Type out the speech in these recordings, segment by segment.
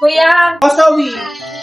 Kuya! Oh, Pasawi!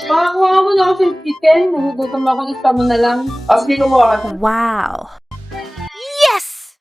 Pakakuha mo na ako sa chicken. Nagugutom ako. Isa mo na lang. Ah, sige, kumuha ka. Wow. Yes!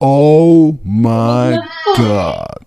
Oh my God.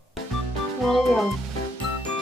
Sayang.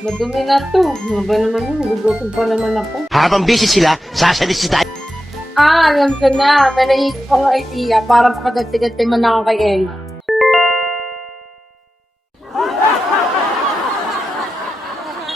Madumi na to. Ano ba naman yun? Nagugutom pa naman ako. Habang busy sila, sasalis si tayo. Ah, alam ko na. May naisip ko ng idea para makadagtigad man ako kay Ellie.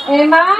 Emma?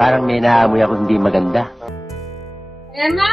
Parang may naamoy ako hindi maganda. Emma!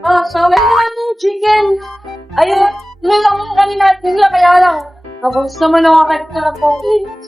Oh, so wala naman yung chicken. Ayun, yun lang yung kanina. Yun lang, kaya lang. Tapos naman ako kahit ka lang po.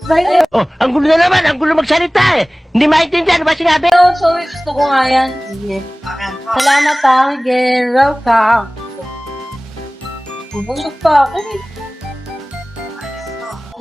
Bye. Oh, ang gulo na naman, ang gulo magsalita eh. Hindi maintindihan, ano ba sinabi? Hello, so gusto ko nga yan. Sige. Salamat ha. Sige, welcome. Bubusok pa ako eh.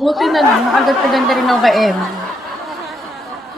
Buti na lang, nakaganda rin ako kay Emma.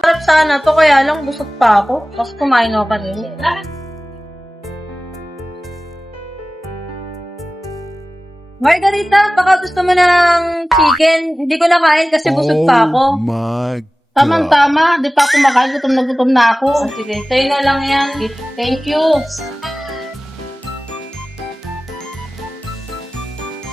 Sarap sana to, kaya lang busog pa ako. Tapos kumain ako pa rin. Margarita, baka gusto mo ng chicken. Hindi ko nakain kasi busog pa ako. Oh my god. Tamang-tama, di pa ako makain, gutom na gutom na ako. Sige, sa'yo na lang yan. Thank you.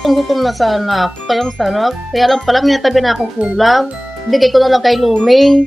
Ang gutom na sana ako. Kaya ang sarap. Kaya lang pala, may natabi na akong kulang. Bigay ko na lang kay Luming.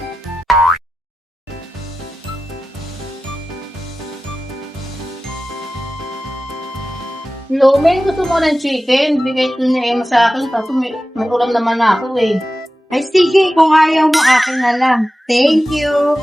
Luming, gusto mo ng chicken. Bigay ko niya Emma sa akin. Tapos may, may ulam naman ako eh. Ay sige, kung ayaw mo, akin na lang. Thank you.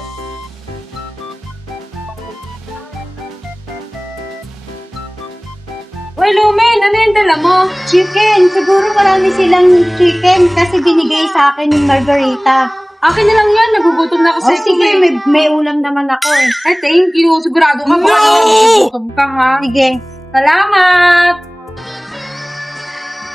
Uy, Lumen, ano yung dala mo? Chicken, siguro marami silang chicken kasi binigay sa akin yung margarita. Akin na lang yan, nagugutom na O kasi. ako sige, eh. may, may ulam naman ako eh. Ay, thank you. Sigurado ka ba? Nagugutom ka ha? Sige. Salamat!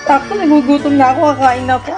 Ako, nagugutom na ako. Kakain na ako.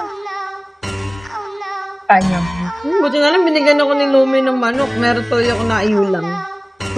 Kanya. Hmm, buti nga lang binigyan ako ni Lumi ng manok. Meron tuloy ako na iulang.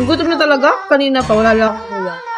Ang gutom na talaga. Kanina pa, wala lang akong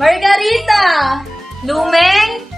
Margarita! Lumeng?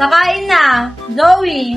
Kakain na. Zoe?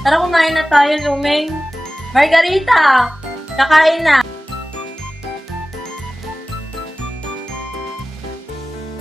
Tara kumain na tayo, Lumeng. Margarita! Kakain na.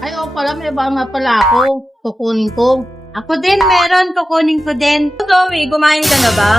Ay, oo pala, may iba nga pala ako. Kukunin ko. Ako din, meron. Kukunin ko din. Zoe, kumain ka na ba?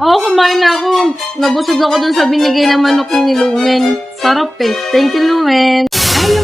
Oo, kumain na ako. Nabusog ako dun sa binigay na manok ni Lumen. Sarap eh. Thank you, Lumen.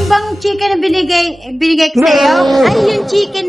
Bang chicken na binigay, binigay ko sa'yo? Ay, yung chicken,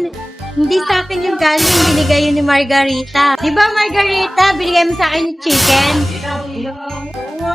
hindi sa akin yung galing, binigay yun ni Margarita. Di ba, Margarita, binigay mo sa akin yung chicken?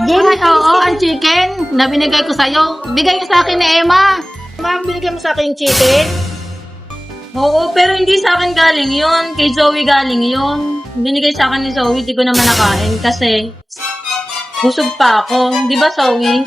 Ay, oo, ang chicken na binigay ko sa'yo. Bigay niyo sa akin ni Emma. Emma, binigay mo sa akin yung chicken. Oo, pero hindi sa akin galing yon Kay Zoe galing yon Binigay sa akin ni Zoe, di ko naman nakain kasi busog pa ako. Di ba, Zoe?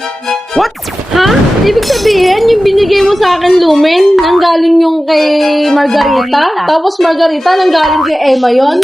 Ha? Ibig sabihin, yung binigay mo sa akin, Lumen, nanggaling yung kay Margarita? Tapos Margarita, nanggaling kay Emma yon?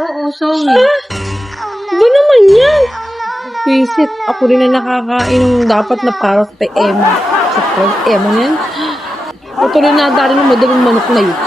Oo, Zoe. Ba naman yan? Visit, ako rin na nakakain ng dapat na para kay Emma. Sa Emma na yan. Ito rin na dali ng madaling manok na yun.